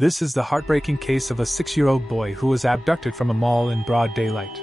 This is the heartbreaking case of a six year old boy who was abducted from a mall in broad daylight.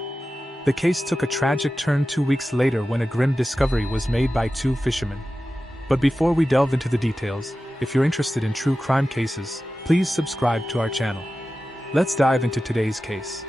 The case took a tragic turn two weeks later when a grim discovery was made by two fishermen. But before we delve into the details, if you're interested in true crime cases, please subscribe to our channel. Let's dive into today's case.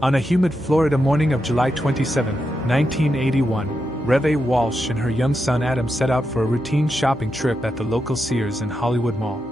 On a humid Florida morning of July 27, 1981, Reve Walsh and her young son Adam set out for a routine shopping trip at the local Sears in Hollywood Mall.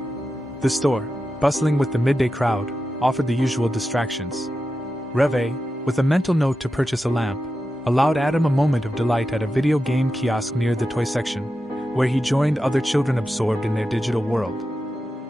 The store, bustling with the midday crowd, offered the usual distractions. Reve, with a mental note to purchase a lamp, allowed Adam a moment of delight at a video game kiosk near the toy section, where he joined other children absorbed in their digital world.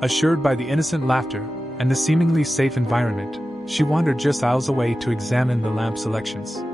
Assured by the innocent laughter and the seemingly safe environment, she wandered just aisles away to examine the lamp selections.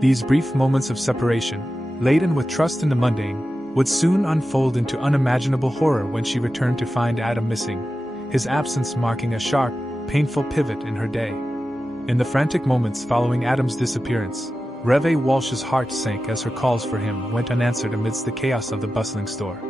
These brief moments of separation, laden with trust in the mundane, would soon unfold into unimaginable horror when she returned to find Adam missing, his absence marking a sharp, painful pivot in her day. In the frantic moments following Adam's disappearance, Reve Walsh's heart sank as her calls for him went unanswered amidst the chaos of the bustling store.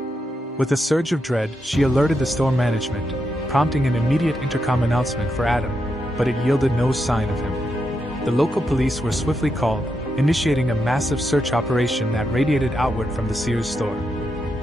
With a surge of dread, she alerted the store management, prompting an immediate intercom announcement for Adam, but it yielded no sign of him. The local police were swiftly called, initiating a massive search operation that radiated outward from the Sears store.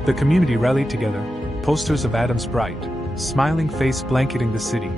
The community rallied together, posters of Adam's bright, smiling face blanketing the city,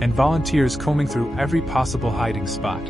and volunteers combing through every possible hiding spot.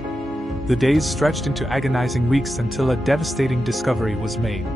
The days stretched into agonizing weeks until a devastating discovery was made.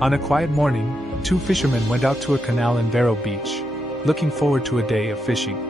On a quiet morning, two fishermen went out to a canal in Vero Beach, looking forward to a day of fishing.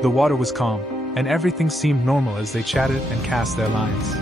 The water was calm, and everything seemed normal as they chatted and cast their lines.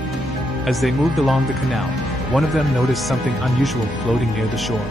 As they moved along the canal, one of them noticed something unusual floating near the shore.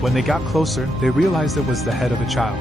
When they got closer, they realized it was the head of a child.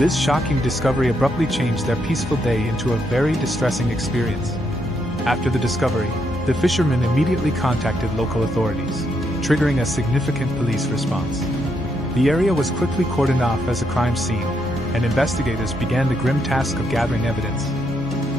This shocking discovery abruptly changed their peaceful day into a very distressing experience. After the discovery, the fishermen immediately contacted local authorities, triggering a significant police response. The area was quickly cordoned off as a crime scene, and investigators began the grim task of gathering evidence.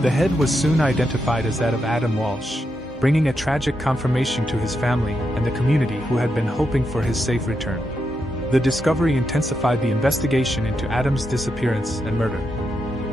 The head was soon identified as that of Adam Walsh, bringing a tragic confirmation to his family and the community who had been hoping for his safe return. The discovery intensified the investigation into Adam's disappearance and murder.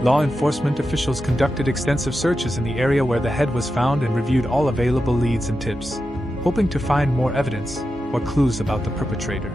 Law enforcement officials conducted extensive searches in the area where the head was found and reviewed all available leads and tips, hoping to find more evidence or clues about the perpetrator.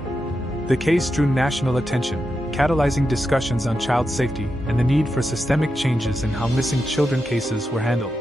The case drew national attention, catalyzing discussions on child safety and the need for systemic changes in how missing children cases were handled.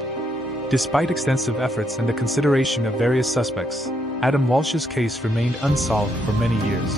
Despite extensive efforts and the consideration of various suspects, Adam Walsh's case remained unsolved for many years.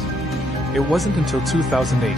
It wasn't until 2008,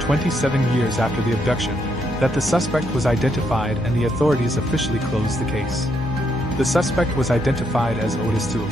27 years after the abduction, that the suspect was identified and the authorities officially closed the case. The suspect was identified as Ottis Toole,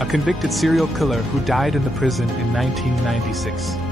a convicted serial killer who died in the prison in 1996.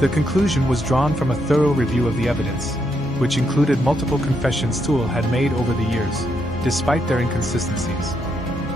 The conclusion was drawn from a thorough review of the evidence, which included multiple confessions Toole had made over the years, despite their inconsistencies.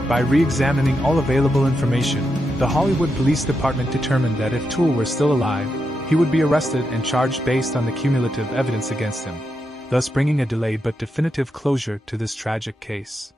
By re examining all available information, the Hollywood Police Department determined that if Toole were still alive, he would be arrested and charged based on the cumulative evidence against him, thus bringing a delayed but definitive closure to this tragic case.